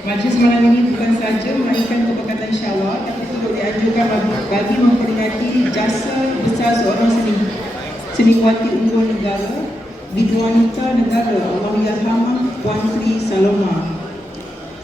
Majlis malam ini bukan sahaja meraihkan kepekatan syawal tapi juga dianjurkan bagi, memperingati jasa besar seorang seni seniwati unggul negara Bidung Wanita Negara Allah Yarhamah Puan Sri Saloma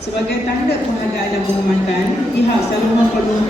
sebagai tanda penghargaan dan penghormatan, pihak Saloma Kuala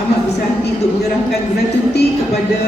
amat berhati untuk menyerahkan gratuiti kepada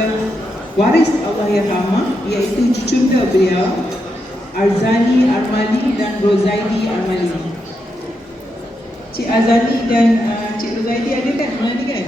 waris Allah Yarhamah iaitu cucunda beliau Arzani Armali dan Rozaidi Armali. Azali dan uh, Cik Rozaidi ada kan? Mana ni kan?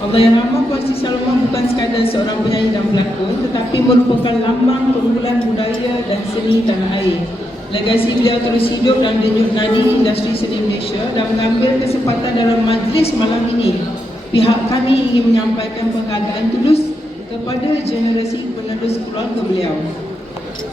Allah yang ramah Puan Sri Saloma bukan sekadar seorang penyanyi dan pelakon tetapi merupakan lambang keunggulan budaya dan seni tanah air. Legasi beliau terus hidup dan denyut nadi industri seni Malaysia dan mengambil kesempatan dalam majlis malam ini. Pihak kami ingin menyampaikan penghargaan tulus kepada generasi penerus keluarga beliau.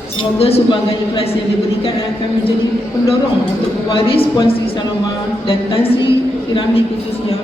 Semoga sumbangan ikhlas yang diberikan akan menjadi pendorong untuk pewaris Puan Sri Saloma dan Tan Sri Piramli khususnya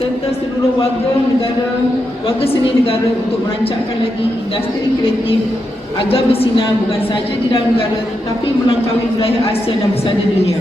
serta seluruh warga negara, warga seni negara untuk merancangkan lagi industri kreatif agar bersinar bukan sahaja di dalam negara tetapi melangkaui wilayah Asia dan bersada dunia.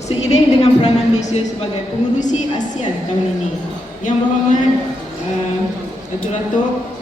Seiring dengan peranan Malaysia sebagai pengurusi ASEAN tahun ini, Yang Berhormat uh, Datuk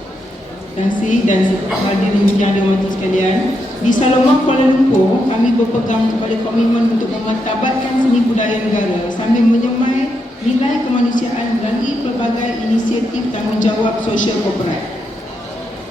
Sri dan hadirin yang dirahmati sekalian, di Saloma Kuala Lumpur, kami berpegang kepada komitmen untuk memartabatkan seni budaya negara sambil menyemai nilai kemanusiaan melalui pelbagai inisiatif tanggungjawab sosial korporat.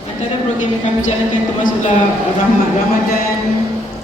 Antara program yang kami jalankan termasuklah Rahmat Ramadan,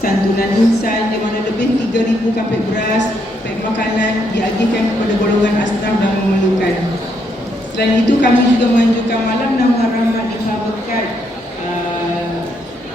Santunan Insan di mana lebih 3,000 kapet beras, pek makanan diagihkan kepada golongan asnaf dan memerlukan. Selain itu kami juga menganjurkan malam nama rahmat di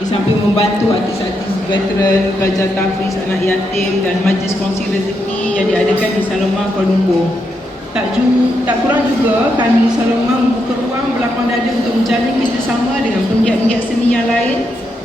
samping membantu artis-artis veteran, pelajar tahfiz, anak yatim dan majlis kongsi rezeki yang diadakan di Saloma Kuala Lumpur. Tak, ju, tak kurang juga kami Saloma membuka ruang belakang dada untuk menjalin kerjasama dengan penggiat-penggiat seni yang lain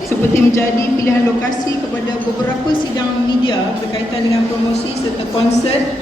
seperti menjadi pilihan lokasi kepada beberapa sidang media berkaitan dengan promosi serta konsert.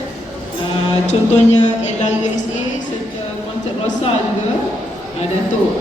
Uh, contohnya Ella USA serta konsert Rosa juga. Uh, Datuk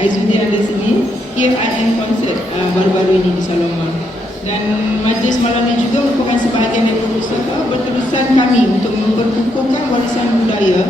Aizuddin ada sini Am konsert Uh, baru-baru ini di Saloma. Dan majlis malam ini juga merupakan sebahagian dari usaha berterusan kami untuk memperkukuhkan warisan budaya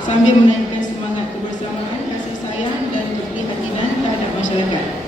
sambil menaikkan semangat kebersamaan, kasih sayang dan keprihatinan terhadap masyarakat.